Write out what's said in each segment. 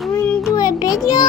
wanna do a video?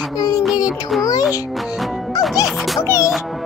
You wanna get a toy? Oh yes, okay.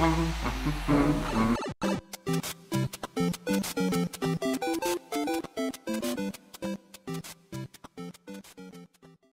Mm-hmm.